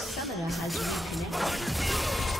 Summoner has reconnected.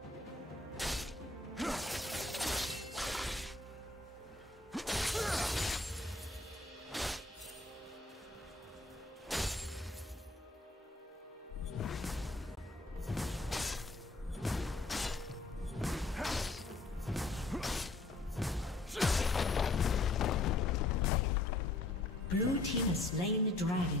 Slain the dragon.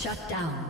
Shut down.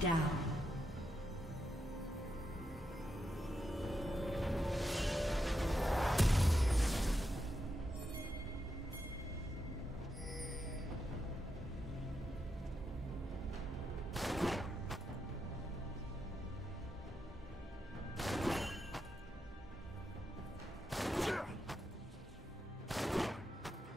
Down.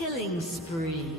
Killing spree.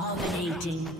Dominating.